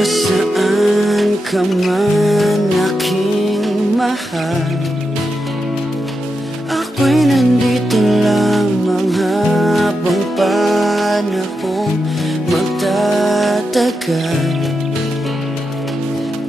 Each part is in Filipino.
Nasaan ka man aking mahal? Ako'y nandito magtatagal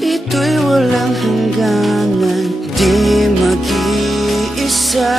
Ito'y walang hangganan Di mag-iisa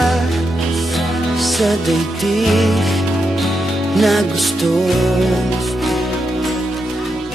sa daigdig na gusto.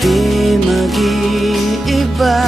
Di mag-iiba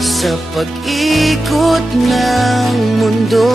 Sa pag-ikot ng mundo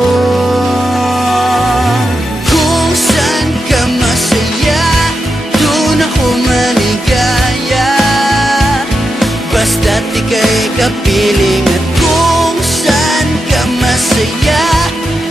kapiling At kung saan ka masaya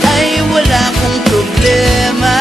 Ay wala kong problema.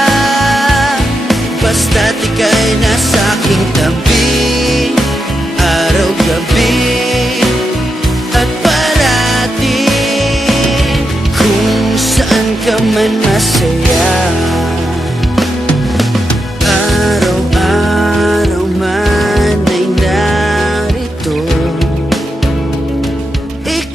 Basta't ika'y nasa aking tabi Araw-gabi. At parati Kung saan ka man masaya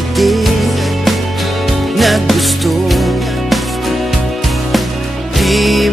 daigdig na gusto. Di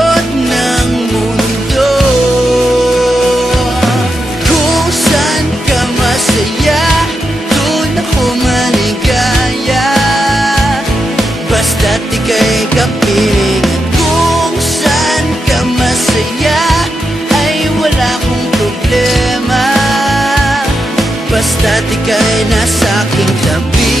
Basta't ika'y nasa aking tabi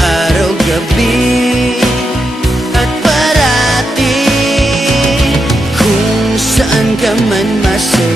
Araw-gabi. At parati Kung saan ka man masaya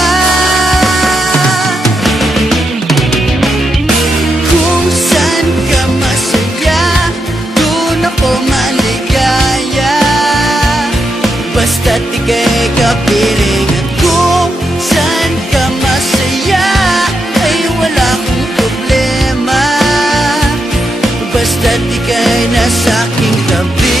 Basta't ika'y nasa aking tabi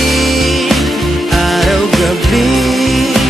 Araw-gabi